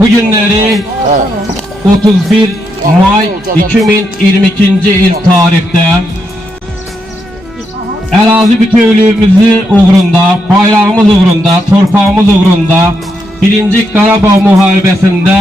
Bu günleri 31 may 2022 il tarihte Ərazi bütövlüyümüzü uğrunda, bayrağımız uğrunda, torpağımız uğrunda 1. Qarabağ müharibəsində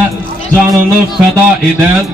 canını fəda edən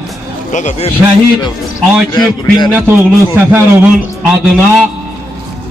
şəhid Akif Binnətoğlu Səfərovun adına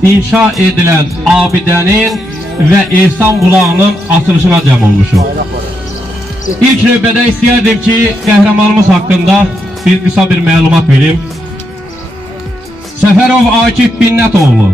inşa edilən abidənin və Ehsan bulağının açılışına cəm olmuşuq. İlk növbədə istəyərdim ki, qəhrəmanımız haqqında bir qısa bir məlumat verim. Səfərov Akif Binnətoğlu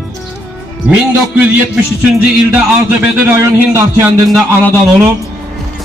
1973-cü ildə Ağcabədi rayon Hindar kəndində anadan olub.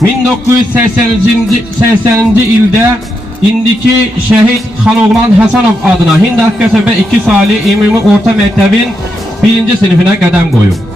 1980-ci 80-ci ildə indiki şəhid Xanoğlan Həsənov adına Hindar qəsəbə 2 saylı ümumi orta məktəbin 1-ci sinifinə qədəm qoyub.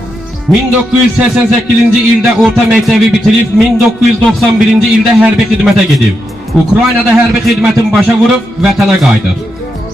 1988-ci ildə orta məktəbi bitirib 1991-ci ildə hərbi xidmətə gedib. Ukraynada hərbi xidmətin başa vurub vətənə qayıdır.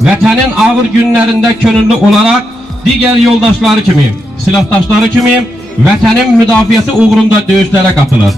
Vətənin ağır günlərində könüllü olaraq digər yoldaşları kimi, silahdaşları kimi vətənin müdafiəsi uğrunda döyüşlərə qatılır.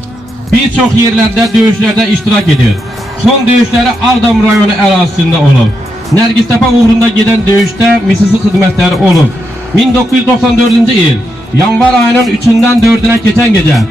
Bir çox yerlərdə döyüşlərdə iştirak edir. Son döyüşləri Ağdam rayonu ərazisində olub. Nərgistepe uğrunda gedən döyüşdə misisi xidmətləri olub. 1994-cü il yanvar ayının 3-dən 4-ünə keçən gecə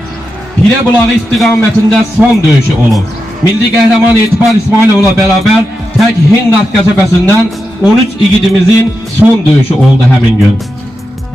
Pire bulağı istiqamətində son döyüşü olub. Milli qəhrəman Etibar İsmailovla bərabər tək Hindar qəsəbəsindən 13 igidimizin son döyüşü oldu həmin gün.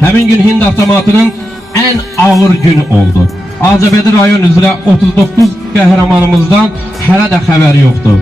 Həmin gün Hind avtomatının ən ağır gün oldu. Ağcabədi rayon üzrə 39 qəhrəmanımızdan hələ də xəbəri yoxdur.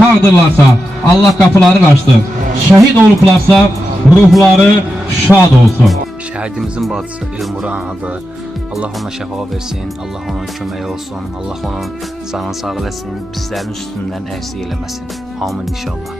Sağdırlarsa Allah qapıları açdı. Şəhid olublarsa ruhları şad olsun. Şəhidimizin bacısı Elmura anadır. Allah ona şəfa versin, Allah ona kömək olsun, Allah onun canını sağ eləsin, bizlərin üstündən ərsik eləməsin. Amin inşallah.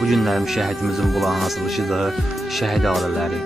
Bu günlərim şəhidimizin bulağın açılışıdır. Şəhid ailələri,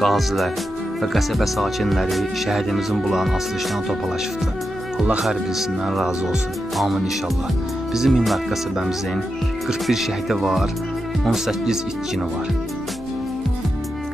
qazilər və qəsəbə sakinləri şəhidimizin bulağın açılışına topalaşıbdır. Allah hər birisindən razı olsun. Amin inşallah. Bizim Hindar qəsəbəmizin 41 şəhidi var, 18 itkin var.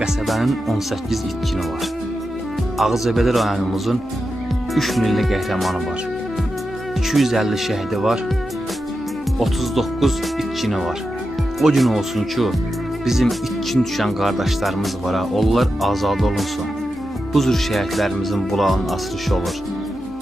Qəsəbənin 18 itkini var. Ağcabədi rayonumuzun 3 milli qəhrəmanı var. 250 şəhidi var. 39 itkini var. O gün olsun ki, bizim itkin düşən qardaşlarımız var, ha, onlar azad olunsun. Bu cür şəhidlərimizin bulağının açılışı olur.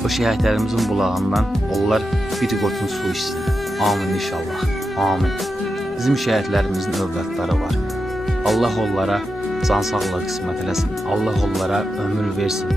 O şəhidlərimizin bulağından onlar bir qotun su içsin. Amin inşallah. Amin. Bizim şəhidlərimizin övladları var. Allah onlara can sağlığı qismət eləsin. Allah onlara ömür versin.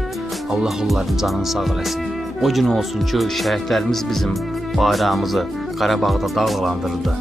Allah onların canını sağ eləsin. O gün olsun ki, şəhidlərimiz bizim bayrağımızı Qarabağda dalgalandırdı.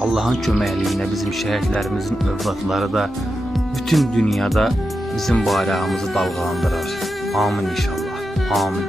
Allahın köməkliyinə bizim şəhidlərimizin övladları da bütün dünyada bizim bayrağımızı dalgalandırır. Amin inşallah. Amin.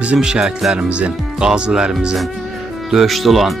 Bizim şəhidlərimizin, qazilərimizin, döyüşdə olan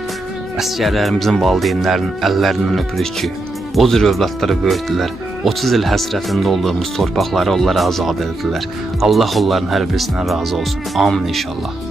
əsgərlərimizin valideynlərinin əllərindən öpürük ki, o cür övladları böyütdülər. 30 il həsrətində olduğumuz torpaqları onlara azad etdilər. Allah onların hər birisindən razı olsun. Amin inşallah.